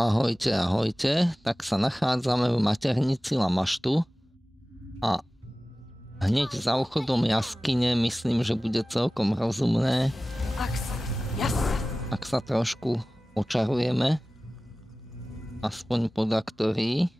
Ahojte, ahojte. Tak sa nachádzame v maternici Lamaštu a hneď za vchodom jaskyne myslím, že bude celkom rozumné, ak sa trošku očarujeme, aspoň podaktorí.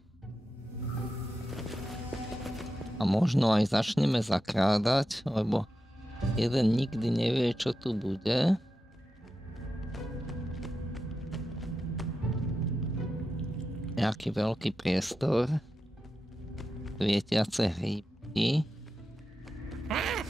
A možno aj začneme zakrádať, lebo jeden nikdy nevie, čo tu bude. Nejaký veľký priestor. Svietiace hríbky.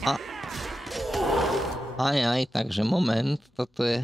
A... Aj, aj, takže moment, toto je...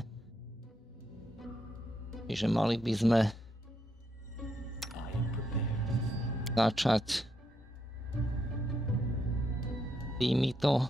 Čiže mali by sme začať týmito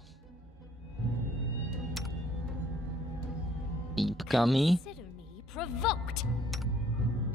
týpkami.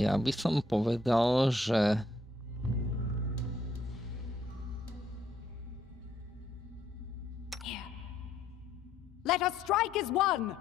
Ja by som povedal, že Let us strike as one!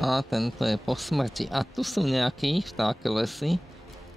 A tento je po smrti. A tu sú nejakí vtáke lesy,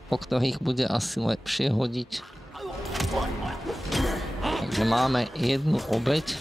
po ktorých bude asi lepšie hodiť. Máme jednu obeď.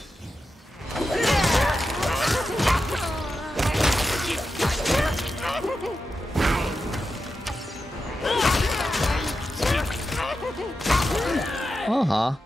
Aha.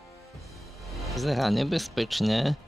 Vyzerá nebezpečne.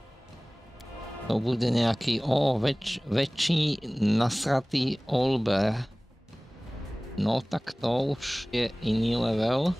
To bude nejaký, o, väč, väčší nasratý Olber. No tak to už je iný level.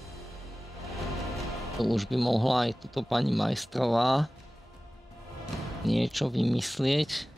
To už by mohla aj tuto pani majstrová niečo vymyslieť.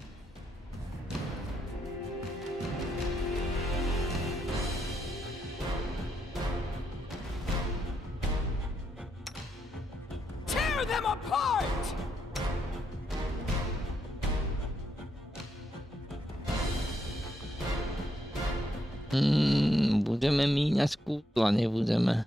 Hmm, budeme míňať kútu a nebudeme.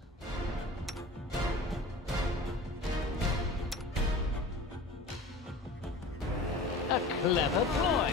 Clever ploy.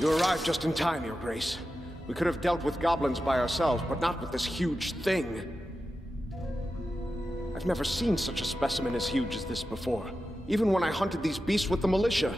You arrived just in time, Your Grace. We could have dealt with goblins by ourselves, but not with this huge thing. I've never seen such a specimen as huge as this before. Even when I hunted these beasts with the militia.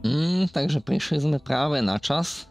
Mm, takže prišli sme práve na čas.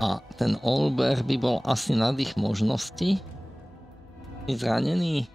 A ten Olber by bol asi nad ich možnosti. Je zranený?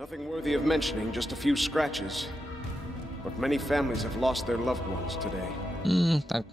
Nothing worthy of mentioning, just a few scratches. But many families have lost their loved ones today. Mm, tak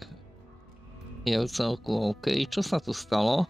je celku OK. Čo sa tu stalo?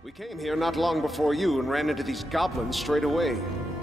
We came here not long before you and ran into these goblins straight away.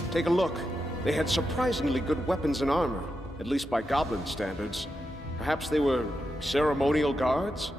Take a look. They had surprisingly good weapons and armor, at least by goblin standards. Perhaps they were ceremonial guards?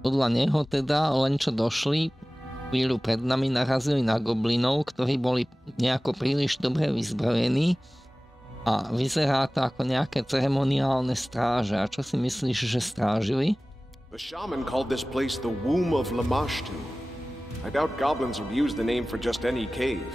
Podľa neho teda len čo došli, chvíľu pred nami narazili na goblinov, ktorí boli nejako príliš dobre vyzbrojení a vyzerá to ako nejaké ceremoniálne stráže. A čo si myslíš, že strážili? The shaman called this place the Womb of Lamashtu. I doubt goblins would use the name for just any cave.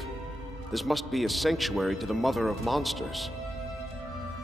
This must be a sanctuary to the mother of monsters.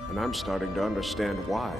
And I'm starting to understand why.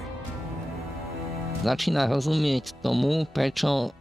Začína rozumieť tomu, prečo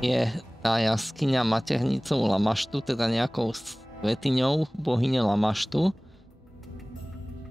je tá jaskyňa maternicou Lamaštu, teda nejakou svetiňou bohyne Lamaštu.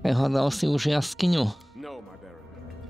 Prehľadal si už jaskyňu? No, my baron.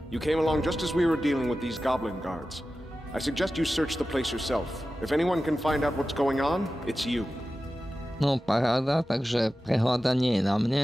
You came along just as we were dealing with these goblin guards. I suggest you search the place yourself. If anyone can find out what's going on, it's you. No paráda, takže prehľadanie je na mne.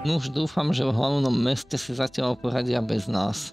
No už dúfam, že v hlavnom meste si zatiaľ poradia bez nás.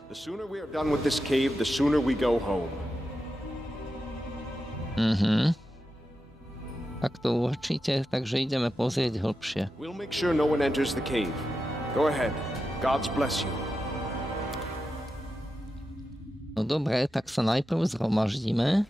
Mhm. Tak to určite, takže ideme pozrieť hlbšie. We'll make sure no one enters the cave. Go ahead. Gods bless you. No dobre, tak sa najprv zhromaždíme.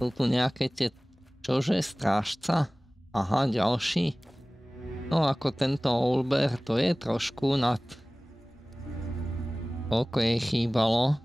Sú tu nejaké tie... Čože? Strážca? Aha, ďalší. No ako tento Olber, to je trošku nad Koľko jej chýbalo.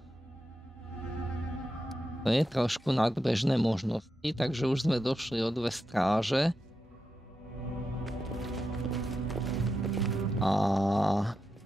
To je trošku nadbežné možnosti, takže už sme došli o dve stráže. A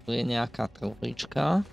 tu je nejaká truhlička.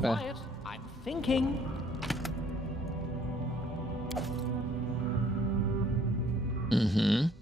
Quiet. I'm thinking. Mhm.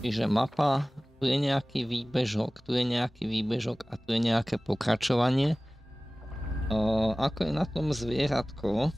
Čiže mapa, tu je nejaký výbežok, tu je nejaký výbežok a tu je nejaké pokračovanie. O, ako je na tom zvieratko?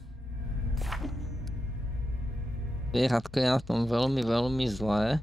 Zvieratko je na tom veľmi, veľmi zlé.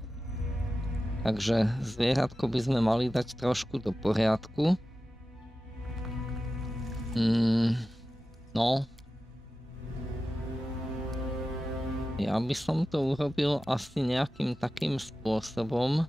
Takže zvieratko by sme mali dať trošku do poriadku. Mm, no, Ja by som to urobil asi nejakým takým spôsobom.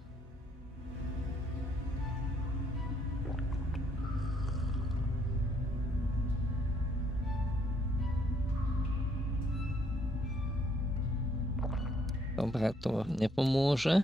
Dobre, to nepomôže.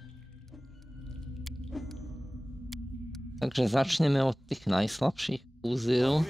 Takže začneme od tých najslabších úzil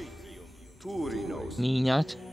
míňať.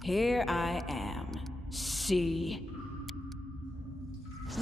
Here I am. See.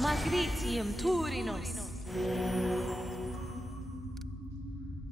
Magritium Turinos.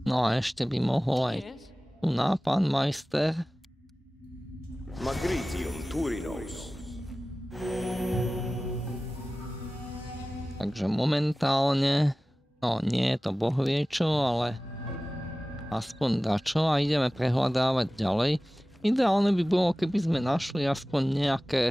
No a ešte by mohol aj tu na pán majster. Magritium Turinos. Takže momentálne, no nie je to bohvie čo, ale aspoň dačo a ideme prehľadávať ďalej. Ideálne by bolo, keby sme našli aspoň nejaké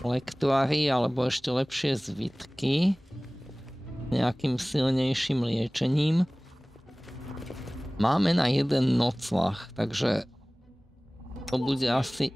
lektvary alebo ešte lepšie zvitky nejakým silnejším liečením. Máme na jeden noclach, takže to bude asi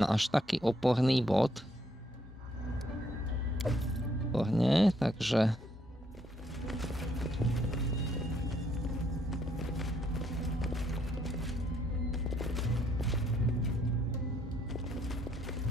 náš taký oporný bod. Výborne, takže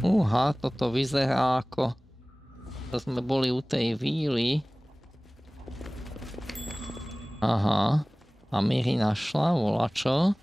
Uha, toto vyzerá ako to sme boli u tej víly. Aha, a Miri našla volačo.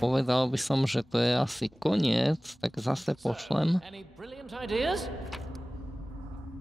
Povedal by som, že to je asi koniec, tak zase pošlem.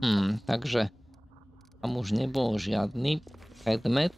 Hmm, takže tam už nebol žiadny predmet.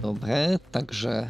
Dobre, takže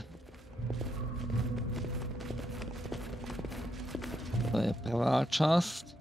to je prvá časť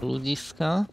ľudiska.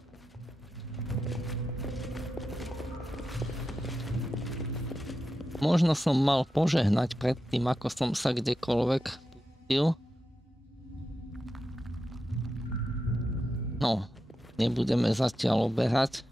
Možno som mal požehnať pred tým, ako som sa kdekoľvek pustil. No, nebudeme zatiaľ oberať.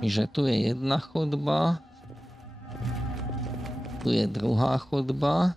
Čiže tu je jedna chodba. Tu je druhá chodba.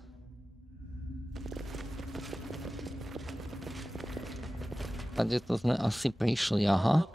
Tade to sme asi prišli, aha.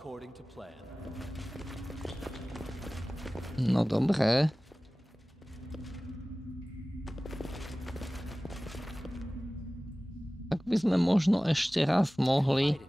No dobré. Tak by sme možno ešte raz mohli...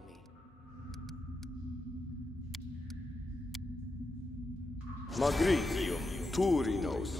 Magritium Turinos.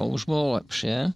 To už bolo lepšie.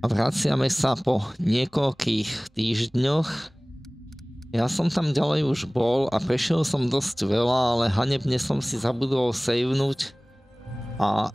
A vraciame sa po niekoľkých týždňoch. Ja som tam ďalej už bol a prešiel som dosť veľa, ale hanebne som si zabudol savenúť. A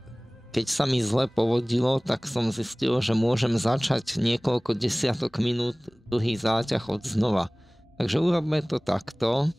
keď sa mi zle povodilo, tak som zistil, že môžem začať niekoľko desiatok minút dlhý záťah od znova. Takže urobme to takto.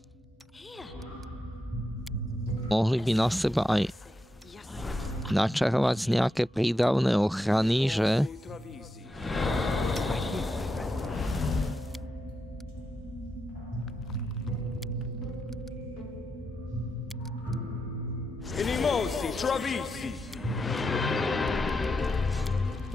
Mohli by na seba aj načarovať nejaké prídavné ochrany, že?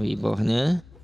Výborne.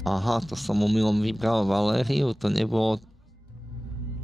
Aha, to som omylom vybral Valériu, to nebolo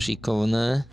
šikovné.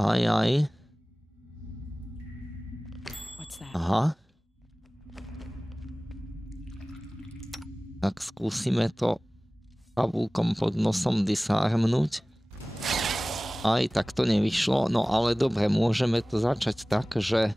Aj, aj. Aha. Tak skúsime to pavúkom pod nosom disarmnúť. Aj tak to nevyšlo, no ale dobre, môžeme to začať tak, že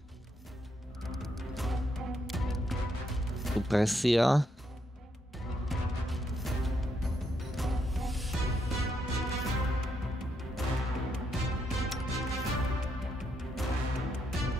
supresia.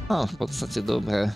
A v podstate dobre.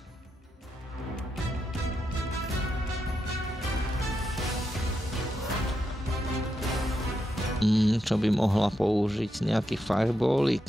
Mm, čo by mohla použiť? Nejaký fireballik?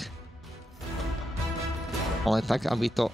Ale tak, aby to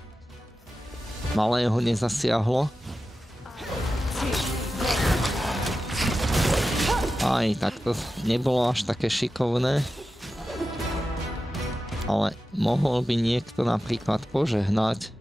malého nezasiahlo. Aj, tak to nebolo až také šikovné. Ale mohol by niekto napríklad požehnať.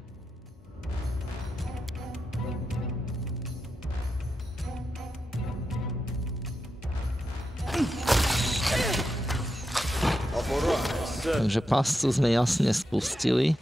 Takže pascu sme jasne spustili.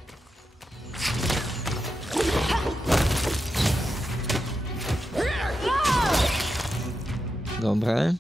Dobre.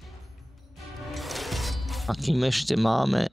A kým ešte máme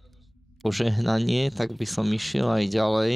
požehnanie, tak by som išiel aj ďalej.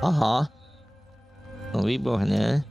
Aha. No výborne.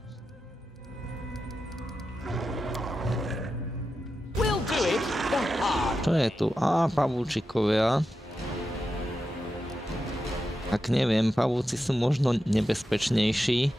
Čo je tu? Á, pavúčikovia. Tak neviem, pavúci sú možno nebezpečnejší.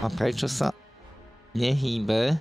A prečo sa nehýbe?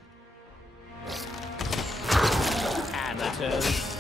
amateurs.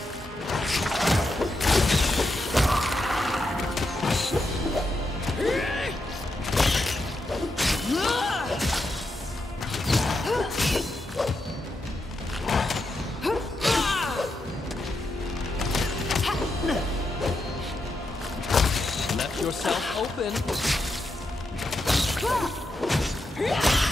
Open.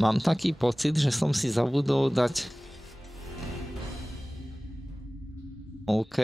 Mám taký pocit, že som si zabudol dať... OK,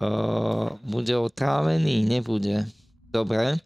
uh, bude otrávený? Nebude. Dobre.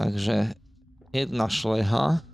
Takže jedna šleha.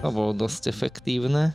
To bolo dosť efektívne.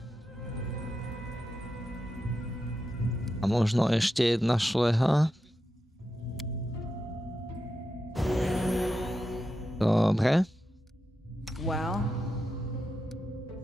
A možno ešte jedna šleha. Dobre. Well,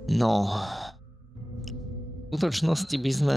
No. V skutočnosti by sme...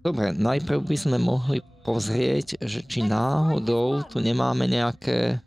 Dobre, najprv by sme mohli pozrieť, že či náhodou tu nemáme nejaké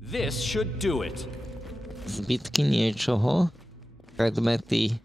This should do it. zbytky niečoho. Predmety,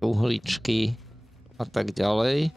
uhličky a tak ďalej.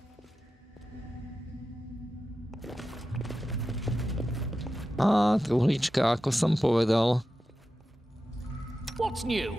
A truhlička, ako som povedal. What's new?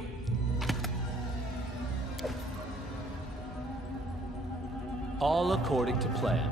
All according to plan.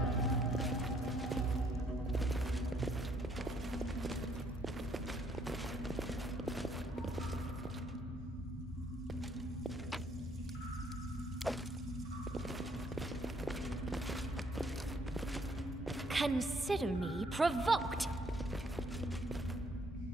Consider me provoked.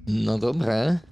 No dobré.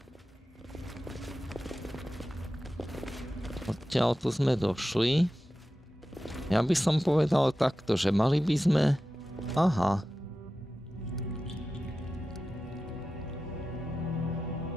Odtiaľ tu sme došli. Ja by som povedal takto, že mali by sme... Aha.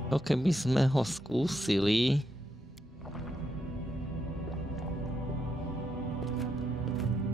To keby sme ho skúsili...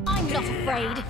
I'm not afraid.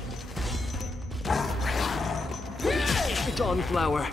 Dawnflower,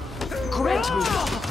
grant me.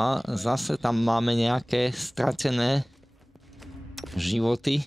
Fúha, zase tam máme nejaké stratené životy.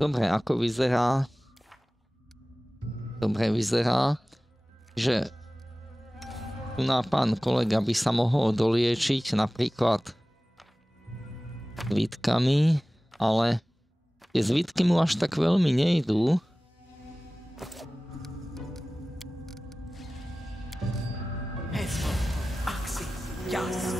Dobre, ako vyzerá? Dobre vyzerá, že tu na pán kolega by sa mohol doliečiť napríklad zvitkami, ale tie zvitky mu až tak veľmi nejdú.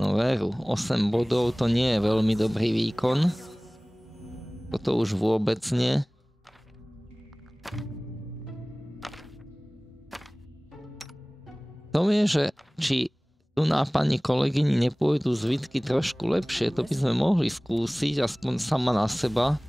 No veru, 8 bodov to nie je veľmi dobrý výkon. Toto už vôbec nie. To vie, že či tu na pani kolegyni nepôjdu zvitky trošku lepšie, to by sme mohli skúsiť, aspoň sama na seba.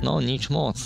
No, nič moc.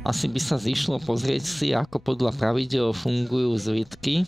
Asi by sa zišlo pozrieť si, ako podľa pravidel fungujú zvitky.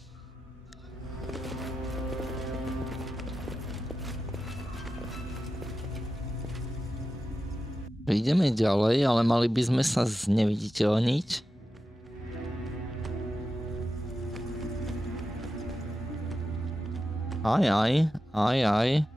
Ideme ďalej, ale mali by sme sa zneviditeľniť. Aj, aj, aj, aj.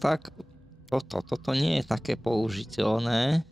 Tak? Toto, toto nie je také použiteľné.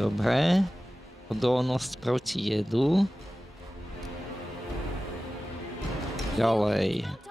Dobre. Odolnosť proti jedu. Ďalej.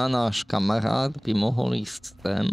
Tu na náš kamarát by mohol ísť sem.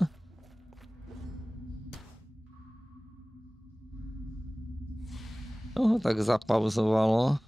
To tak zapauzovalo.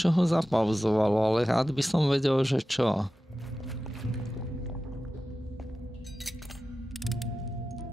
Bola čo ho zapauzovalo, ale rád by som vedel, že čo.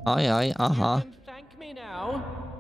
Aj, aj, aha.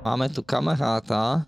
Máme tu kamaráta.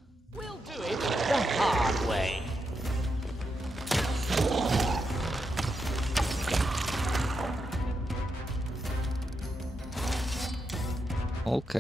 OK.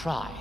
Try.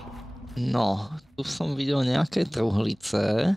No, tu som videl nejaké truhlice.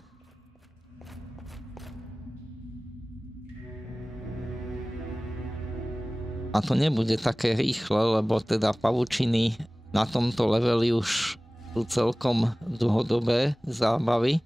A to nebude také rýchle, lebo teda pavučiny na tomto leveli už sú celkom dlhodobé zábavy.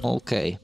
OK.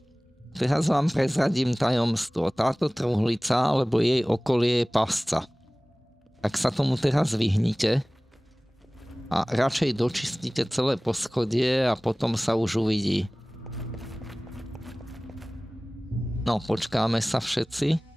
Teraz vám prezradím tajomstvo. Táto truhlica alebo jej okolie je pasca. Tak sa tomu teraz vyhnite. A radšej dočistite celé poschodie a potom sa už uvidí. No, počkáme sa všetci.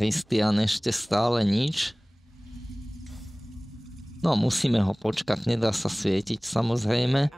Christian ešte stále nič. No, musíme ho počkať, nedá sa svietiť samozrejme.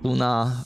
Tu na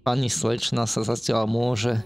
pani slečna sa zatiaľ môže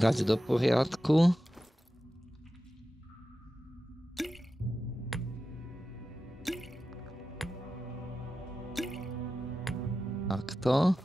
dať do poriadku. Takto.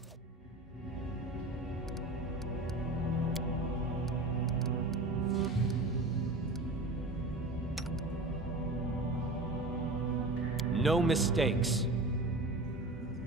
No mistakes.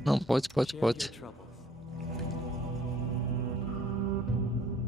No poď, poď, poď.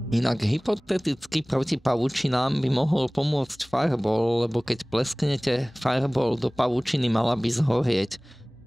Inak hypoteticky proti pavučinám by mohol pomôcť Fireball, lebo keď plesknete Fireball do pavučiny, mala by zhorieť.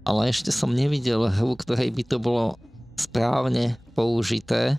Ale ešte som nevidel hru, ktorej by to bolo správne použité.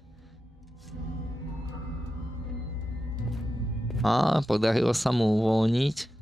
A podarilo sa mu uvoľniť.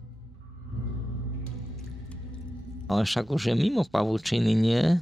Ale však už je mimo pavučiny, nie?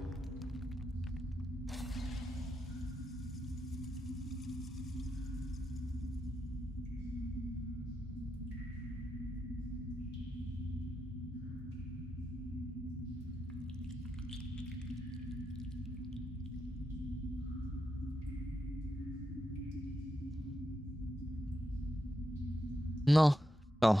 No.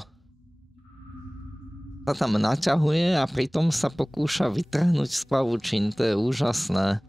Sa tam naťahuje a pritom sa pokúša vytrhnúť z pavučín. To je úžasné.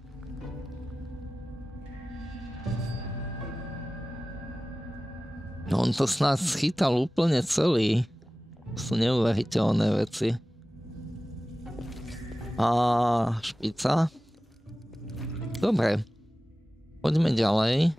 No on to snad schytal úplne celý. To sú neuveriteľné veci. A špica. Dobre. Poďme ďalej.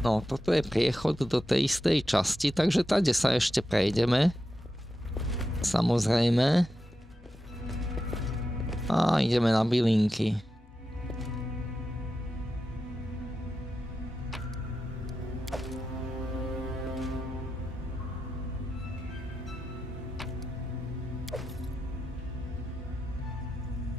No, toto je priechod do tej istej časti, takže tade sa ešte prejdeme. Samozrejme. A ideme na bylinky.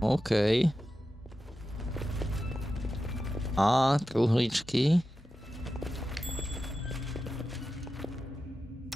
OK. A truhličky.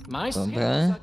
Dobre.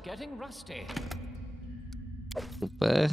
Super.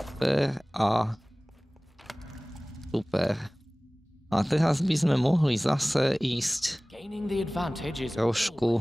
Super a super. A teraz by sme mohli zase ísť trošku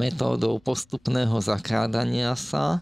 metódou postupného zakrádania sa.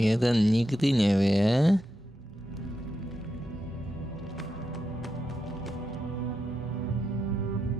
Jeden nikdy nevie.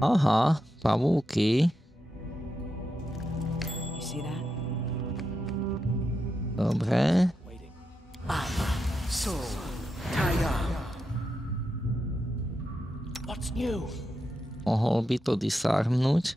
Aha, pavúky. Dobre. Mohol by to disarmnúť.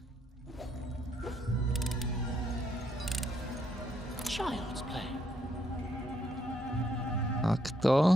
Takto.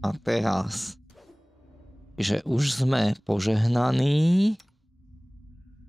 A teraz. Čiže už sme požehnaní.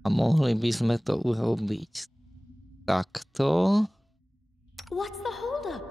A mohli by sme to urobiť takto. What's the holdup?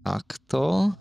Takto.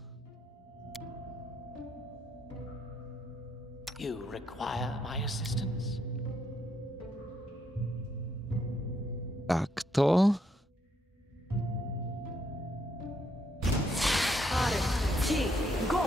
Assistance? Takto. T, go.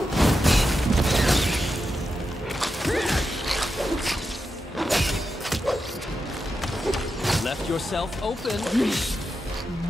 Left yourself open.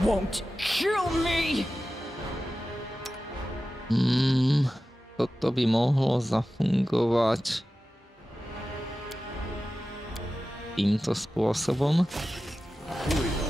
Won't kill me. Mm, toto by mohlo zafungovať týmto spôsobom. Magritium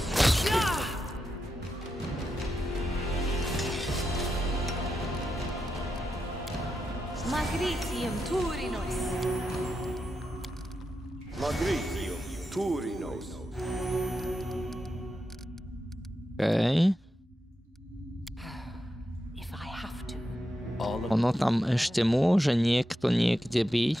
ešte môže niekto niekde byť.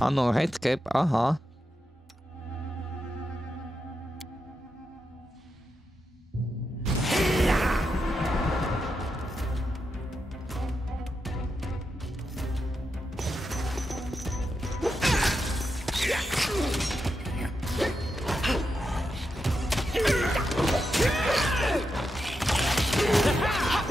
Áno, Redcap, aha.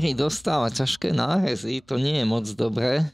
Amiri dostáva ťažké nárezy, to nie je moc dobré.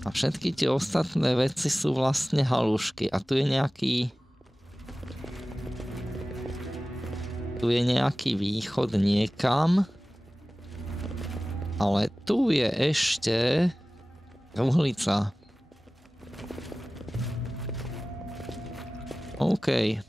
A všetky tie ostatné veci sú vlastne halušky. A tu je nejaký... Tu je nejaký východ niekam. Ale tu je ešte... Ruhlica. OK.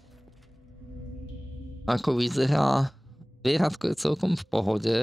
Ako vyzerá? Zvieratko je celkom v pohode.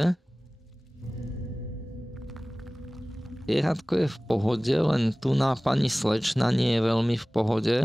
Zvieratko je v pohode, len tu na pani slečna nie je veľmi v pohode.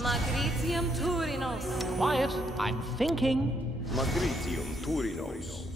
Magritium Turinos. Quiet, I'm thinking. Magritium Turinos.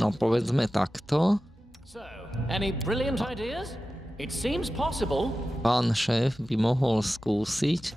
No povedzme takto. So, any brilliant ideas? It seems possible. Pán šéf by mohol skúsiť.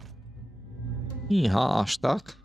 Iha, až tak.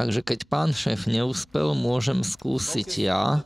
Takže keď pán šéf neúspel, môžem skúsiť ja.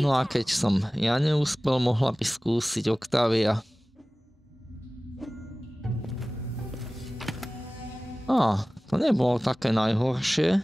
No a keď som ja neúspel, mohla by skúsiť Octavia. Á, to nebolo také najhoršie.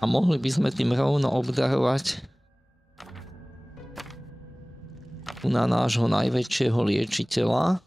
A mohli by sme tým rovno obdarovať na nášho najväčšieho liečiteľa.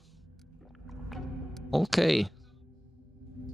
OK.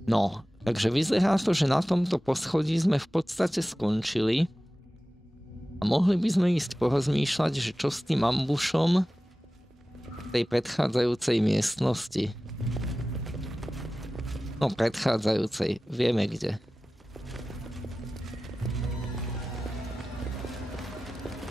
No, takže vyzerá to, že na tomto poschodí sme v podstate skončili. A mohli by sme ísť porozmýšľať, že čo s tým ambušom v tej predchádzajúcej miestnosti. No, predchádzajúcej. Vieme kde.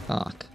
Tak.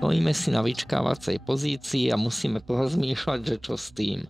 Stojíme si na vyčkávacej pozícii a musíme porozmýšľať, že čo s tým.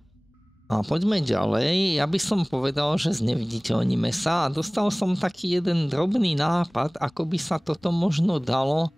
A poďme ďalej. Ja by som povedal, že zneviditeľníme sa a dostal som taký jeden drobný nápad, ako by sa toto možno dalo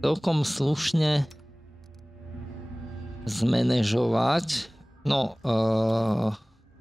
celkom slušne zmanéžovať. No, uh,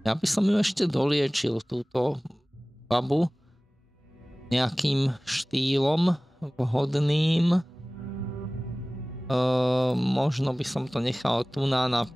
ja by som ju ešte doliečil, túto babu, nejakým štýlom vhodným. Uh, možno by som to nechal tu na, na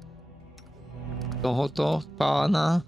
tohoto pána.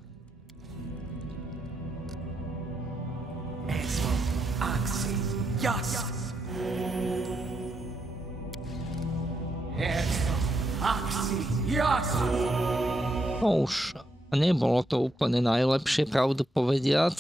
No už nebolo to úplne najlepšie, pravdu povediac.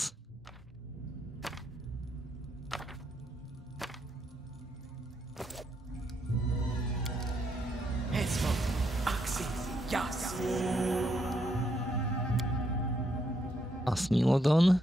A Smilodon.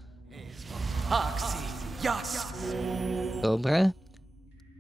Dobre.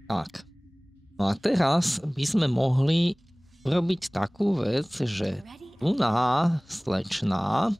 Tak. No a teraz by sme mohli urobiť takú vec, že tu na slečná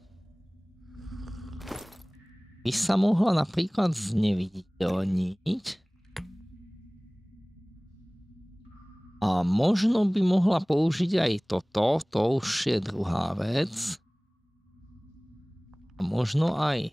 by sa mohla napríklad zneviditeľniť a možno by mohla použiť aj toto, to už je druhá vec. A možno aj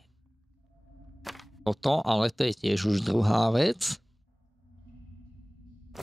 toto, ale to je tiež už druhá vec.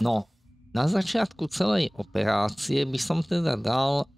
No, na začiatku celej operácie by som teda dal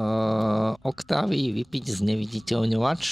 uh, Octavii vypiť zneviditeľňovač.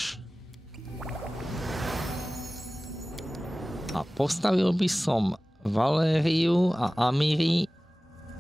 A postavil by som Valériu a Amiri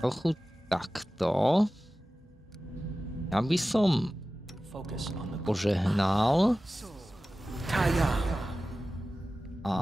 trochu takto. Ja by som požehnal. A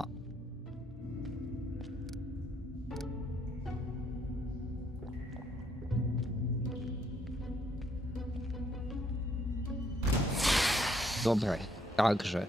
Dobre, takže.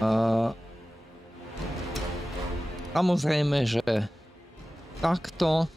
Uh, samozrejme, že takto.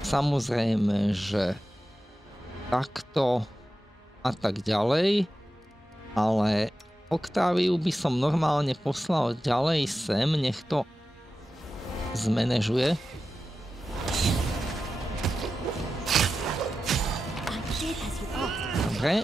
Samozrejme, že takto a tak ďalej. Ale Octaviu by som normálne poslal ďalej sem, nech to zmanéžuje. Dobre.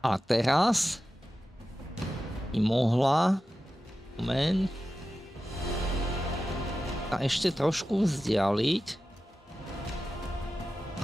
A teraz by mohla moment sa ešte trošku vzdialiť.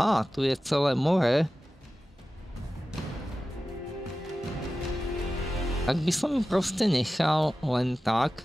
Á, tu je celé more. Tak by som ju proste nechal len tak.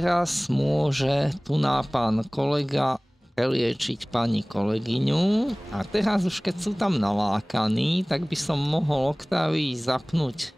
Teraz môže tu na pán kolega preliečiť pani kolegyňu. A teraz už keď sú tam nalákaní, tak by som mohol Octavii zapnúť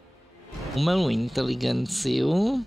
umelú inteligenciu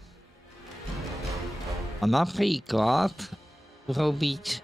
a napríklad urobiť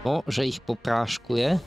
to, že ich popráškuje.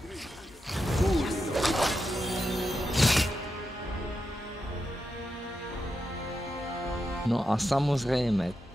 No a samozrejme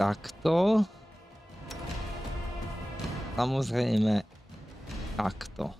takto. Samozrejme takto.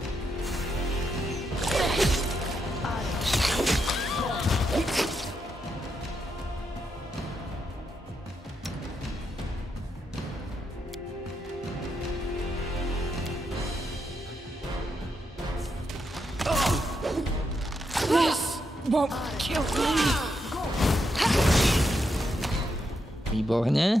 Výborne.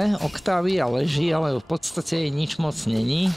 Dobre, Octavia leží, ale v podstate jej nič moc není.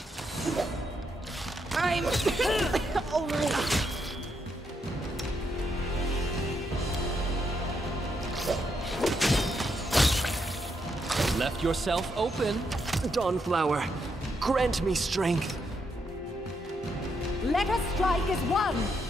Left yourself open. Dawnflower, grant me strength. Let us strike as one!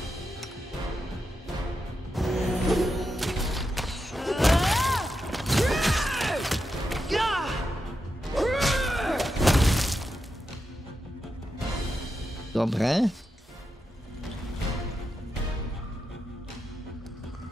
Dobre.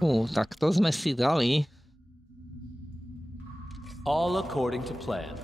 Ú, tak to sme si dali. All according to plan.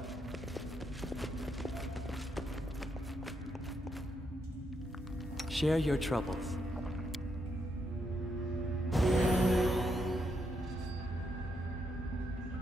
Share your troubles.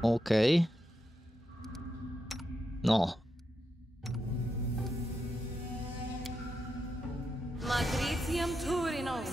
OK. No, Magritium Turinos.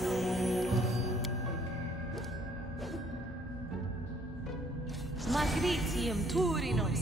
Magritium Turinos.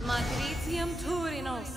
Magritium Turinos.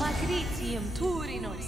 Magritium Turinos.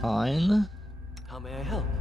fajn. How may I help?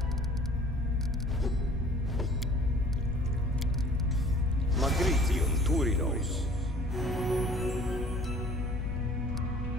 Turinos.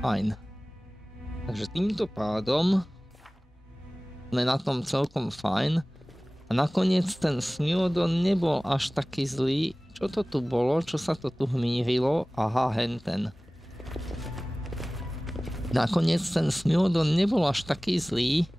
Fajn. Takže týmto pádom sme na tom celkom fajn. A nakoniec ten Smilodon nebol až taký zlý. Čo to tu bolo? Čo sa to tu hmírilo? Aha, henten. Nakoniec ten Smilodon nebol až taký zlý.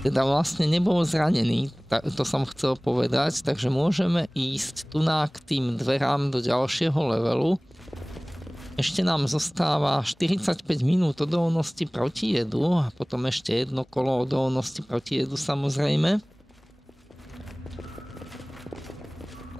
Teda vlastne nebol zranený, to som chcel povedať, takže môžeme ísť tu k tým dverám do ďalšieho levelu. Ešte nám zostáva 45 minút odolnosti proti jedu a potom ešte jedno kolo odolnosti proti jedu samozrejme.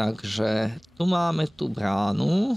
Takže tu máme tú bránu.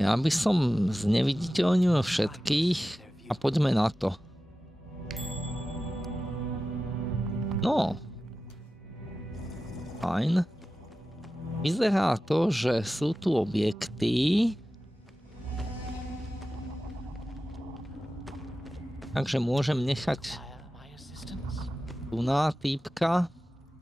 Ja by som zneviditeľnil všetkých a poďme na to. No. Fajn. Vyzerá to, že sú tu objekty. Takže môžem nechať tu na týpka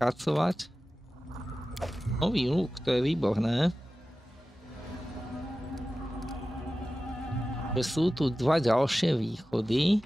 pracovať. Nový luk, to je výborné. Že sú tu dva ďalšie východy.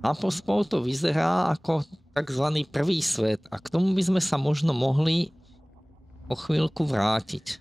Na pospol to vyzerá ako tzv. prvý svet a k tomu by sme sa možno mohli o chvíľku vrátiť.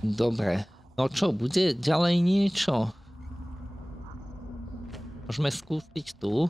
Dobre. No čo, bude ďalej niečo? Môžeme skúsiť tu.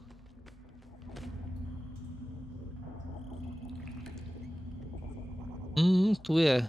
Mm, tu je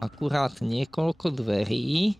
akurát niekoľko dverí.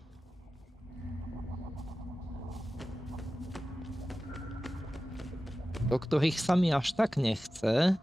do ktorých sa mi až tak nechce.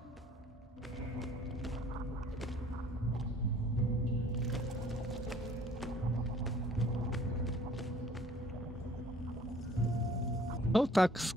No tak s-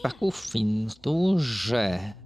takú fintu, že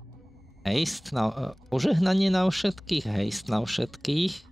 hejst na, e, požehnanie na všetkých, hejst na všetkých.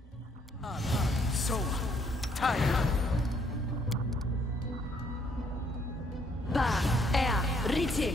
Riti.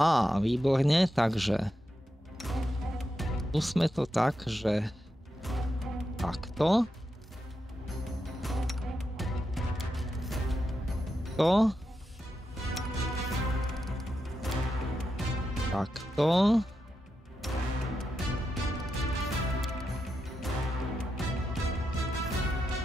Á, výborne, takže tu to tak, že takto. To. Takto.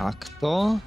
Takto.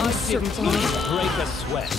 I didn't even break a sweat.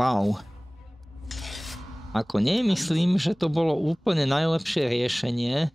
Wow. Ako nemyslím, že to bolo úplne najlepšie riešenie.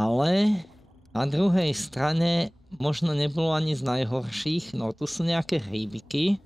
Ale na druhej strane možno nebolo ani z najhorších. No tu sú nejaké hríbiky.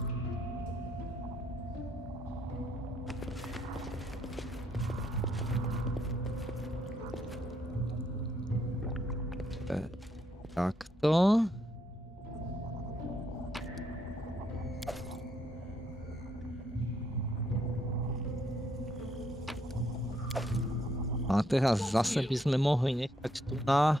Teraz zase by sme mohli nechať tu na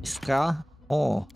Istra. O.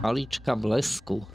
Kalička blesku.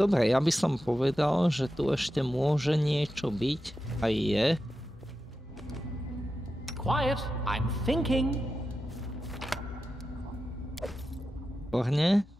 Dobre, ja by som povedal, že tu ešte môže niečo byť. Aj je. Quiet, I'm thinking. Výborne.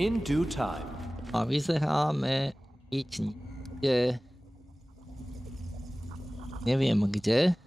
In due time. A vyzeráme íť niekde... Neviem kde.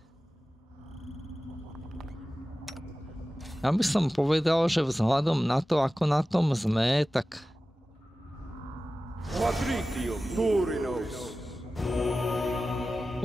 Ja by som povedal, že vzhľadom na to, ako na tom sme, tak.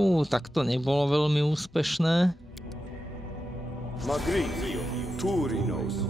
Ú, tak to nebolo veľmi úspešné. Magritium Turinos.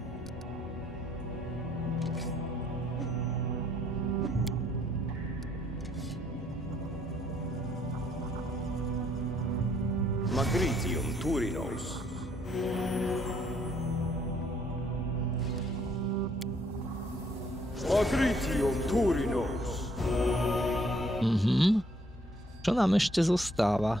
Nám ešte zostáva?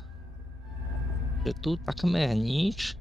Že tu takmer nič.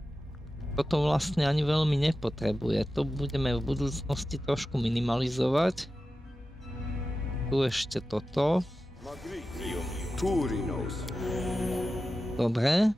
Toto vlastne ani veľmi nepotrebuje. To budeme v budúcnosti trošku minimalizovať. Tu ešte toto. Dobre.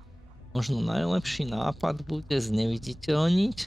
Možno najlepší nápad bude zneviditeľniť.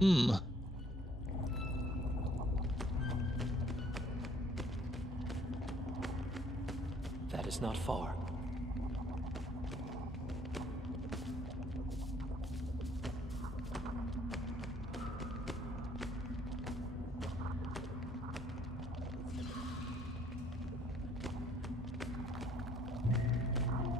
Hmm. That is not far.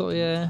Toto je...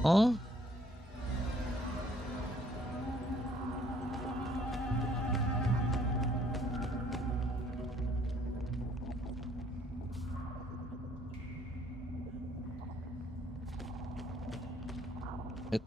O?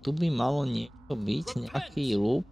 Tu by malo niečo byť, nejaký loop.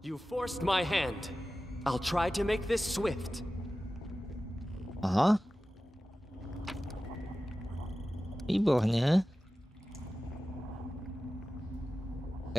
You forced my hand. I'll try to make this swift. Aha. Výborne. OK.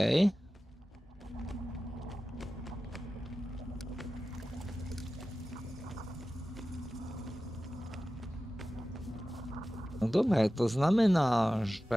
No dobre, to znamená, že...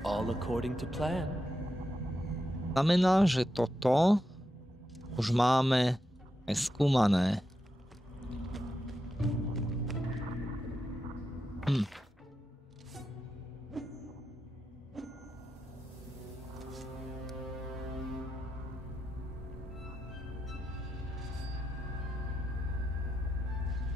All according to plan. Znamená, že toto už máme skúmané. Hm.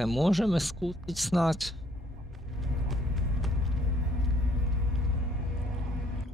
E, Môžeme skúsiť snáď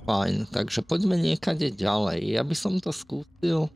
Fajn, takže poďme niekade ďalej. Ja by som to skúsil.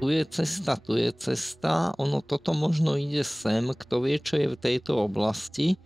Tu je cesta, tu je cesta. Ono toto možno ide sem, kto vie, čo je v tejto oblasti.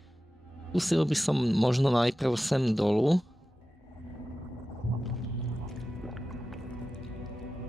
Skúsil by som možno najprv sem dolu.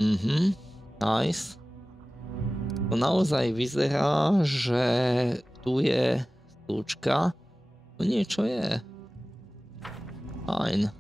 Mhm, nice. To naozaj vyzerá, že tu je stúčka. Tu niečo je. Fajn.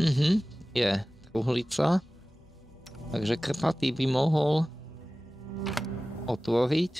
Mhm, je truhlica. Takže krpatý by mohol otvoriť.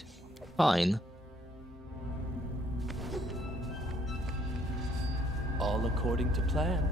Fajn. All according to plan.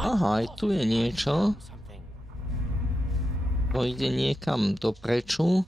Aha, aj tu je niečo. To ide niekam dopreču.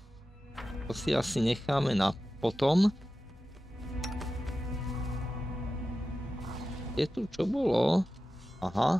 To si asi necháme na potom. Je tu čo bolo? Aha.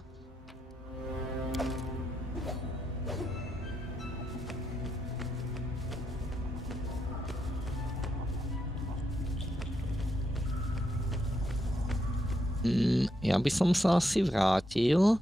Mm, ja by som sa asi vrátil.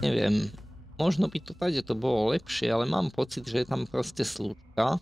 Neviem, možno by to tady to bolo lepšie, ale mám pocit, že je tam proste slučka.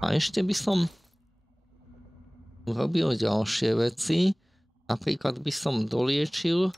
A ešte by som urobil ďalšie veci. Napríklad by som doliečil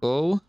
kov.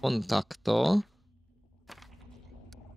On takto.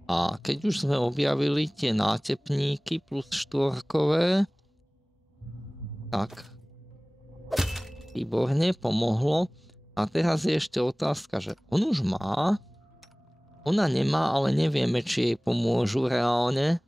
A keď už sme objavili tie nátepníky plus štvorkové, tak výborne, pomohlo. A teraz je ešte otázka, že on už má, ona nemá, ale nevieme, či jej pomôžu reálne.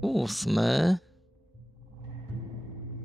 Tu sme.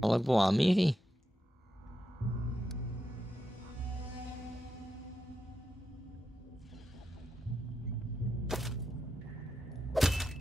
Alebo Amiri.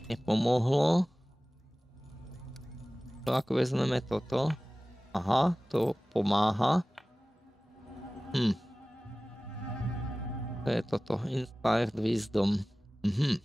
Nepomohlo. To ako vezmeme toto. Aha, to pomáha. Hm. To je toto. Inspired Wisdom. Mhm.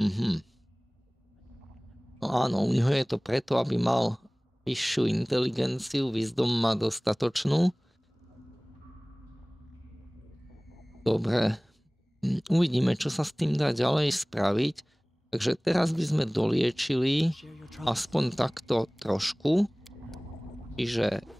Mhm. No áno, u neho je to preto, aby mal vyššiu inteligenciu, Wisdom má dostatočnú. Dobre. Uvidíme, čo sa s tým dá ďalej spraviť. Takže teraz by sme doliečili aspoň takto trošku. Čiže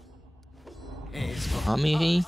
Amiri.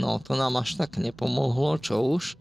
No, to nám až tak nepomohlo, čo už.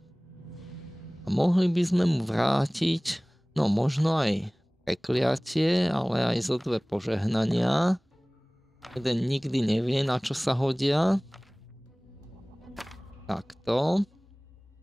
A mohli by sme mu vrátiť, no možno aj prekliatie, ale aj zo dve požehnania. Jeden nikdy nevie, na čo sa hodia. Takto.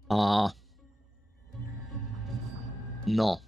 A... No.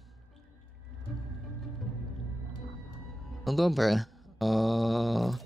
No dobre. Uh,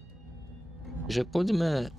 že poďme...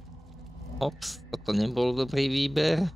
Ops, toto nebol dobrý výber.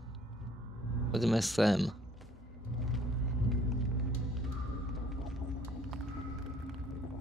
Poďme sem.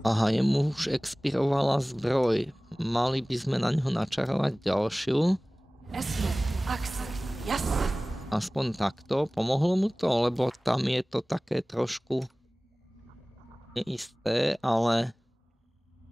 Aha, jemu už expirovala zbroj. Mali by sme na ňo načarovať ďalšiu. Esmo, Axe, Jas. Aspoň takto. Pomohlo mu to, lebo tam je to také trošku neisté, ale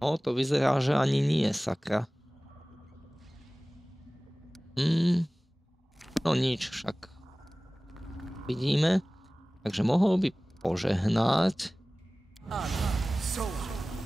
no to vyzerá, že ani nie, sakra. Hmm. No nič, však vidíme. Takže mohol by požehnať.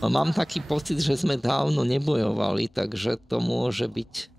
Mám taký pocit, že sme dávno nebojovali, takže to môže byť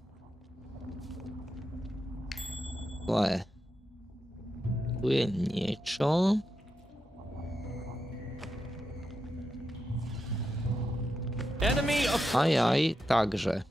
zlé. Tu je niečo. Aj, aj, takže.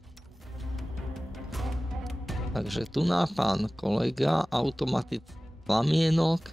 Takže tu na pán kolega, automatický plamienok.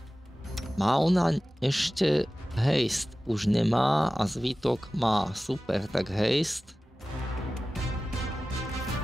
Má ona ešte haste? Už nemá a zvítok má. Super, tak haste.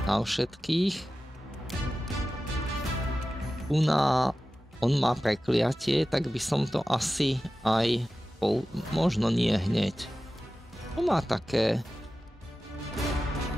Na všetkých. Tu na... On má prekliatie, tak by som to asi aj... Pou... Možno nie hneď. To má také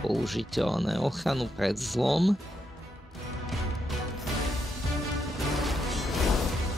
použiteľné ochranu pred zlom.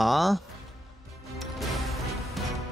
A...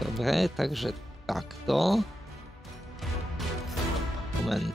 Dobre, takže takto. Moment.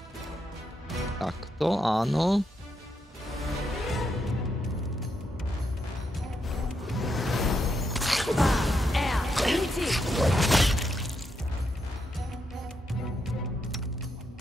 Takto, áno.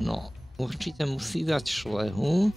No, určite musí dať šlehu.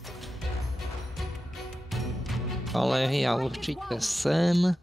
Ale ja určite sem.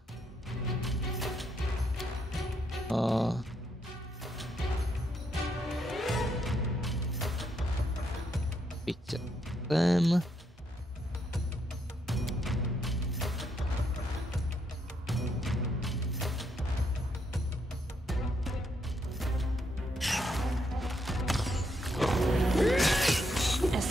A... Určite sem.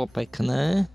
Bolo pekné.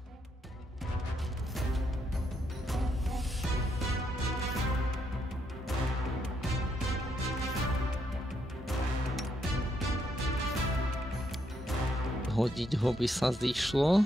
Hodiť ho by sa zišlo.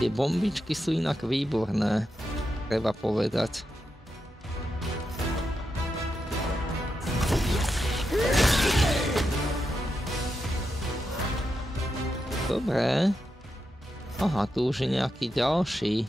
Tie bombičky sú inak výborné, treba povedať. Dobre. Aha, tu už je nejaký ďalší.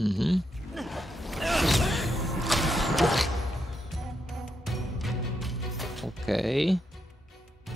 Mhm.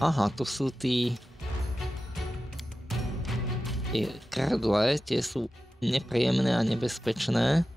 Aha, tu sú tí... Tie krdle, tie sú nepríjemné a nebezpečné.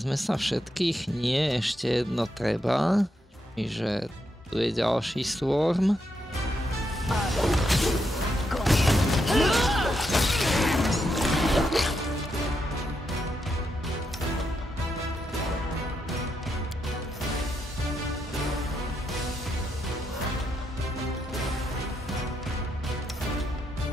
Sme sa všetkých? Nie, ešte jedno treba. Čiže tu je ďalší swarm.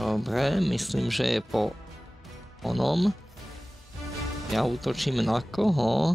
Dobre, myslím, že je po onom. Ja útočím na koho?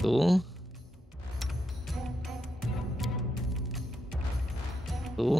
Tu. Tu.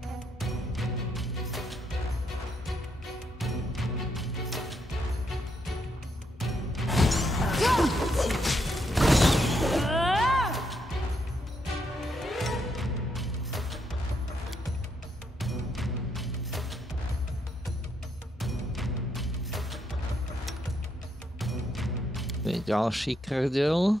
Ďalší krdel,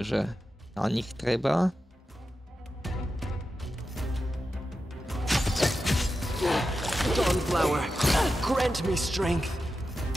že na nich treba. Dawnflower, grant me strength.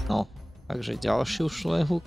No, takže ďalšiu šlehu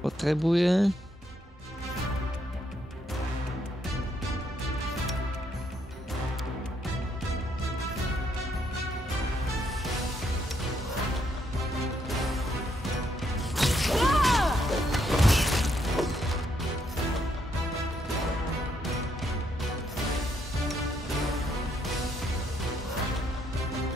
potrebuje.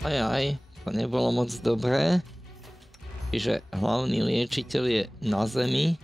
Aj aj, to nebolo moc dobré. Čiže hlavný liečiteľ je na zemi.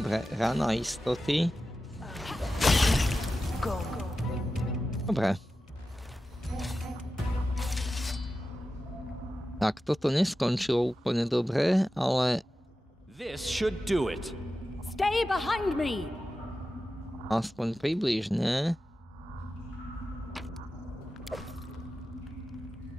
Dobre, rana istoty. Dobre. Tak, toto neskončilo úplne dobre, ale This should do it. Stay behind me! aspoň približne.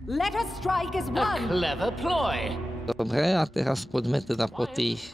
Let us strike as A one! clever ploy. Dobre, a teraz poďme teda po tých...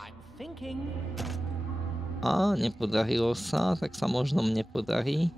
I'm thinking. A, nepodarilo sa, tak sa možno mne podarí.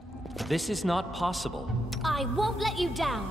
This is not possible. I won't let you down.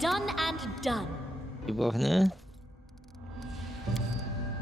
Done and done. Výborne.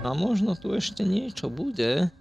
A možno tu ešte niečo bude.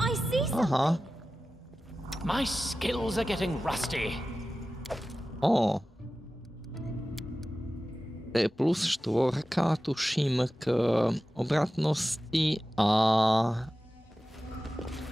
I see something. Aha. My skills are getting rusty. O. To je plus štvorka, tuším, k obratnosti a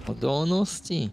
odolnosti.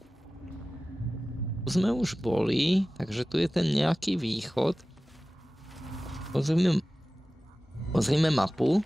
Tu sme už boli, takže tu je ten nejaký východ. Pozrime, pozrime mapu.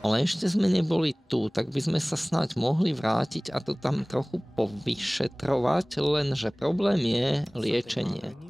Ale ešte sme neboli tu, tak by sme sa snáď mohli vrátiť a to tam trochu povyšetrovať, lenže problém je liečenie.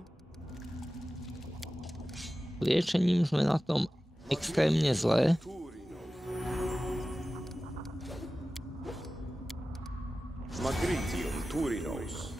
Liečením sme na tom extrémne zle. Magritium Turinos.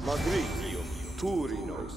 Magritium Turinos.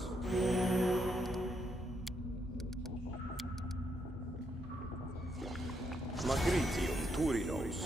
Magritium Turinos.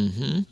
Mhm.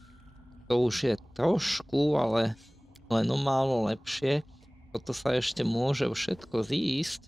To už je trošku, ale len o málo lepšie. Toto sa ešte môže všetko zísť.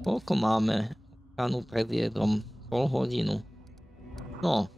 Koľko máme kanu pred jedom? Pol hodinu. No.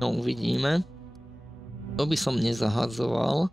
No uvidíme. To by som nezahadzoval.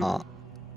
A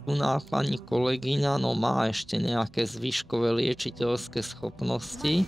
tu na pani kolegyňa, no má ešte nejaké zvyškové liečiteľské schopnosti.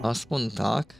Aspoň tak.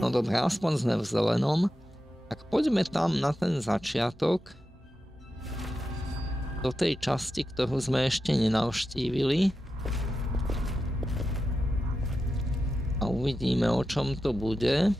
No dobre, aspoň sme v zelenom. Tak poďme tam na ten začiatok. Do tej časti, ktorú sme ešte nenavštívili. A uvidíme, o čom to bude.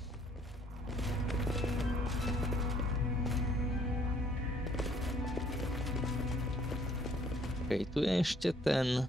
OK, tu je ešte ten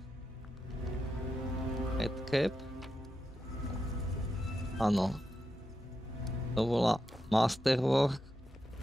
headcap. Áno. To bola Masterwork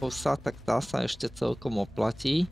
kosa, tak tá sa ešte celkom oplatí.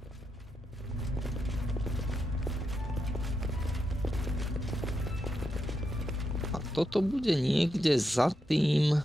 A toto bude niekde za tým...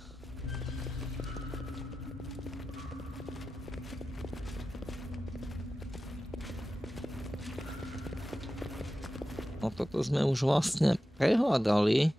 No toto sme už vlastne prehľadali.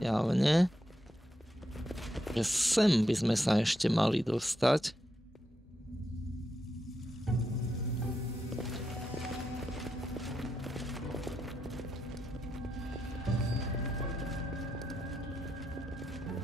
Javne. Že sem by sme sa ešte mali dostať.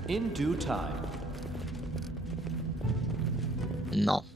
In due time. No.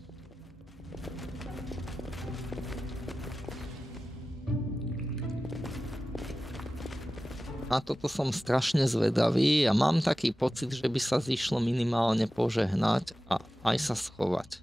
Na toto som strašne zvedavý a mám taký pocit, že by sa zišlo minimálne požehnať a aj sa schovať.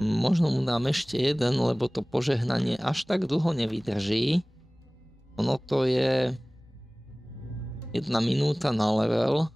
Možno mu dám ešte jeden, lebo to požehnanie až tak dlho nevydrží. Ono to je... Jedna minúta na level.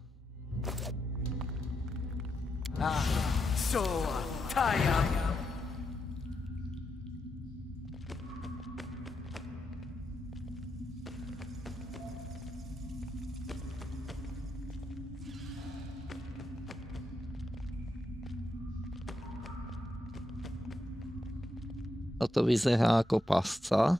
Toto vyzerá ako pasca.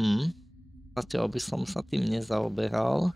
Hm. Zatiaľ by som sa tým nezaoberal.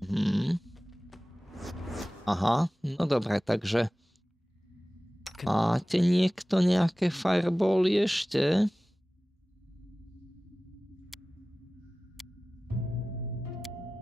Hm. Aha, no dobre, takže... Máte niekto nejaké firebally ešte?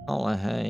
Ale hej.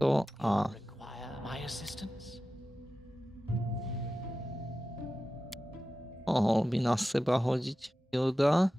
Takto a mohol by na seba hodiť Hilda.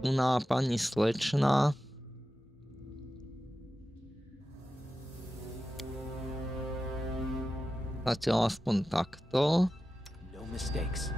Tu na pani slečna. Zatiaľ aspoň takto. No mistakes.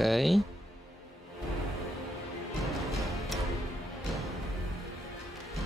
OK.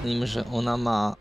Myslím, že ona má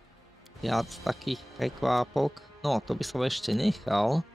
viac takých prekvápok. No, to by som ešte nechal.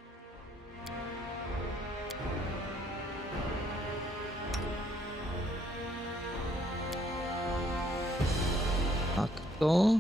Takto.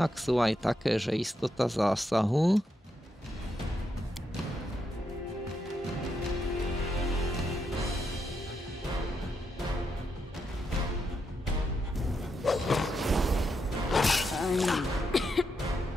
Tak sú aj také, že istota zásahu.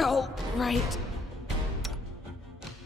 Oh.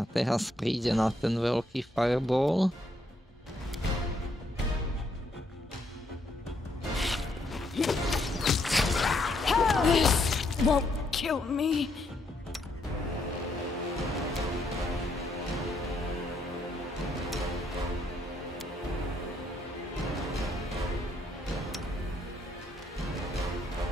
A teraz príde na ten veľký fireball.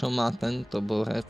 Čo má tento borec?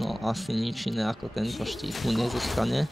No asi nič iné ako tento štít mu nezostane.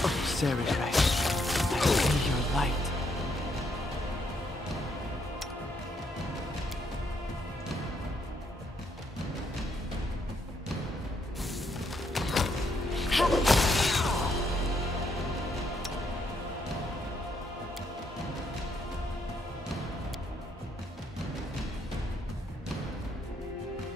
Oh, Serenade. I see your light.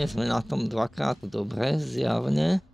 Nie sme na tom dvakrát dobre, zjavne.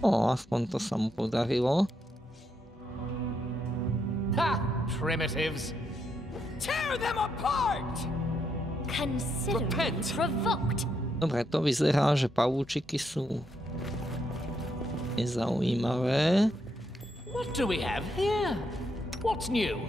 O, aspoň to sa mu podarilo. Primitives! Tear them apart! Considerably Repent. provoked. Dobre, to vyzerá, že pavúčiky sú nezaujímavé. What do we have here? What's new?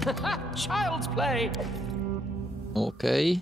Child's play! OK.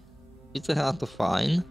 Vyzerá to fajn.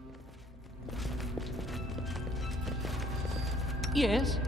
Yes?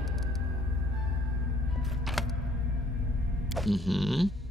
Mhm. Interesting.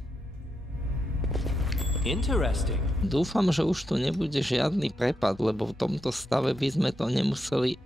Dúfam, že už tu nebude žiadny prepad, lebo v tomto stave by sme to nemuseli...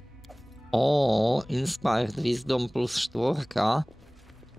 Ó, Inspired Wisdom plus 4.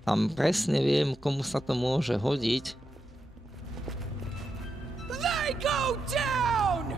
Tam presne viem, komu sa to môže hodiť. They go down!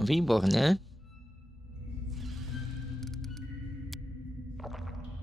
Výborne.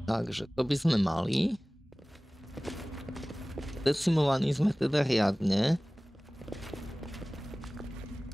Takže to by sme mali. Decimovaní sme teda riadne.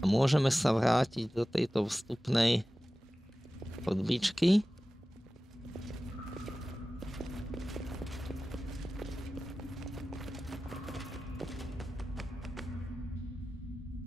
A môžeme sa vrátiť do tejto vstupnej chodbičky.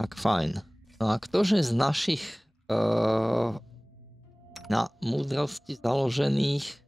Tak fajn. No a ktože z našich uh, na múdrosti založených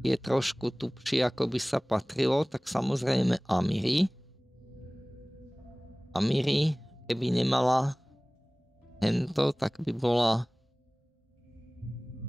je trošku tupší, ako by sa patrilo, tak samozrejme Amiri. Amiri, keby nemala hento, tak by bola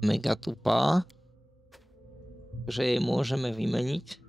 mega tupá. že jej môžeme vymeniť.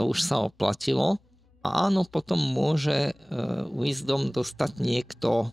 To už sa oplatilo. A áno, potom môže uh, Wisdom dostať niekto,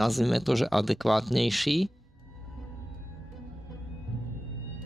nazvime to, že adekvátnejší.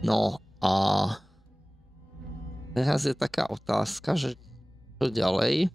No a teraz je taká otázka, že čo ďalej?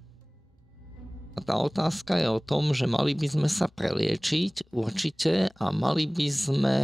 A tá otázka je o tom, že mali by sme sa preliečiť určite a mali by sme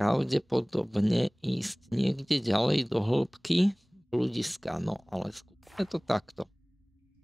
pravdepodobne ísť niekde ďalej do hĺbky ľudiska. No ale skúsme to takto.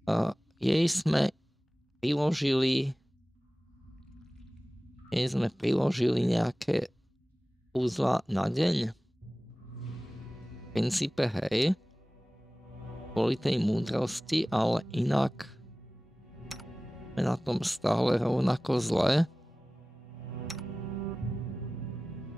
Uh, jej sme priložili jej sme priložili nejaké úzla na deň. V princípe hej kvôli tej múdrosti, ale inak sme na tom stále rovnako zle.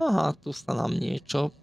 Aha, tu sa nám niečo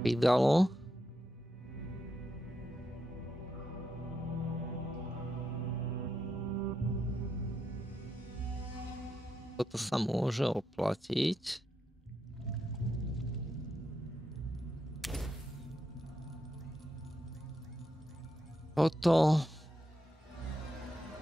pridalo. Toto sa môže oplatiť. Toto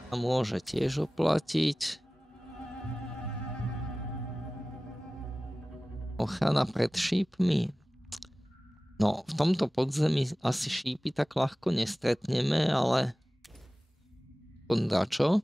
sa môže tiež oplatiť. Ochrana pred šípmi. No, v tomto podzemí asi šípy tak ľahko nestretneme, ale čo?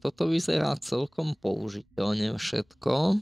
Toto vyzerá celkom použiteľne všetko.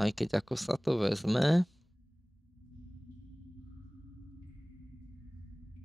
Aj keď ako sa to vezme.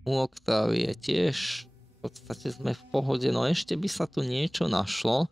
U Octavie tiež v podstate sme v pohode, no ešte by sa tu niečo našlo.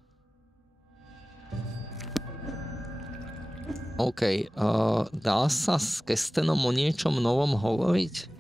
OK, uh, dá sa s Kestenom o niečom novom hovoriť?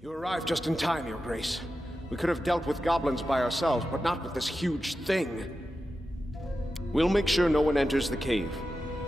You arrived just in time, Your Grace. We could have dealt with goblins by ourselves, but not with this huge thing. We'll make sure no one enters the cave.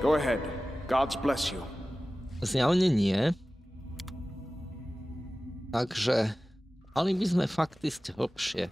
Go ahead. Gods bless you. Zjavne nie. Takže mali by sme fakt ísť hlbšie.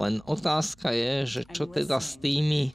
Len otázka je, že čo teda s tými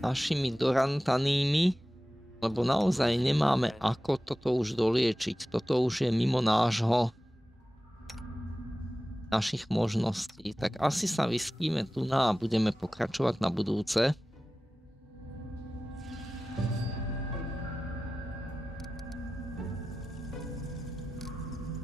našimi dorantanými, lebo naozaj nemáme ako toto už doliečiť. Toto už je mimo nášho našich možností. Tak asi sa vyskíme tu na a budeme pokračovať na budúce.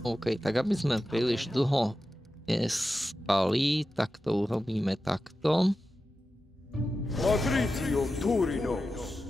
OK, tak aby sme príliš dlho nespali, tak to urobíme takto. Magritium Turinos.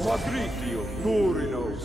Magritium Turinos.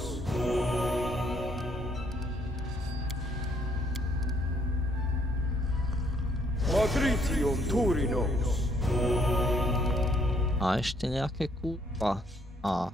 Magritium Turinos. A ešte nejaké kúpa. A.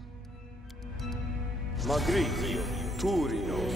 Magritium Turinos.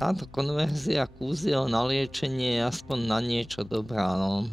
Táto konverzia kúziel na liečenie je aspoň na niečo dobrá, no.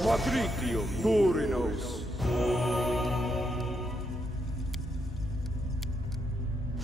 Magritium Turinos.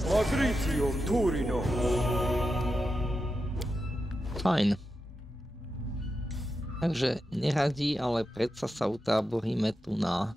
Magritium Turinos. Fajn. Takže neradí, ale predsa sa utáboríme tu na...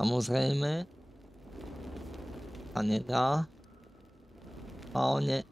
Samozrejme sa nedá reálne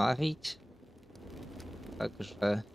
variť. Takže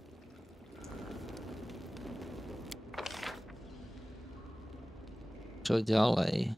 čo ďalej?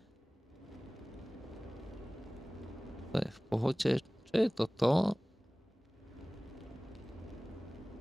To je v pohote. Čo je toto?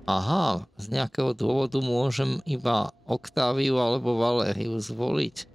Aha, z nejakého dôvodu môžem iba Octaviu alebo Valeriu zvoliť.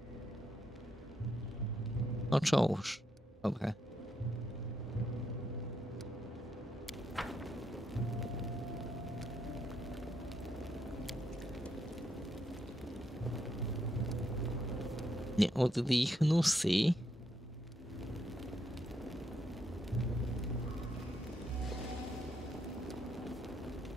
No čo už. Dobre. Neoddychnú si.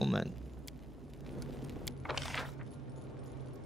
Moment.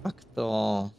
Takto.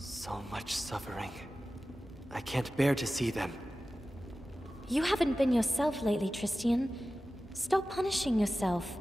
So much suffering. I can't bear to see them. You haven't been yourself lately, Tristian. Stop punishing yourself.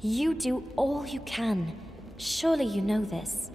You do all you can. Surely you know this.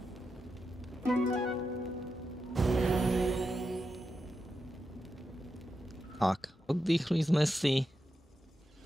Tak, oddychli sme si.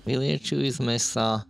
Vyliečili sme sa.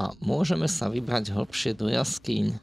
A môžeme sa vybrať hlbšie do jaskyň.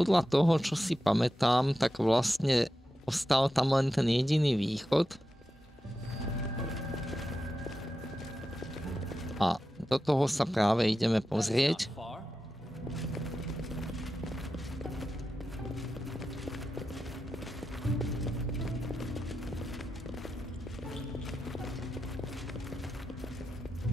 Podľa toho, čo si pamätám, tak vlastne ostal tam len ten jediný východ. A do toho sa práve ideme pozrieť.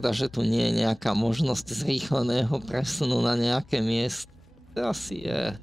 Škoda, že tu nie je nejaká možnosť zrýchleného presunu na nejaké miesto. To asi je.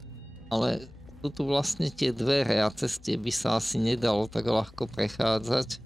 Ale sú tu vlastne tie dvere a cez by sa asi nedalo tak ľahko prechádzať.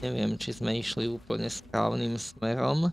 Neviem, či sme išli úplne správnym smerom.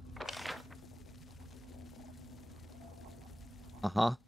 Aha.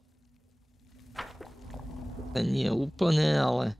Ten nie úplne, ale...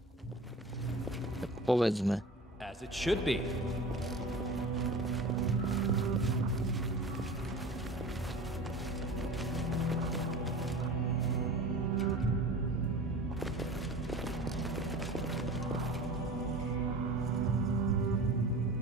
Povedzme. As it should be.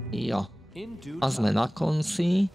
Jo. A sme na konci.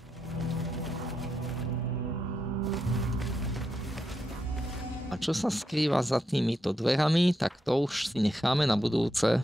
Čo sa skrýva za týmito dverami, tak to už si necháme na budúce.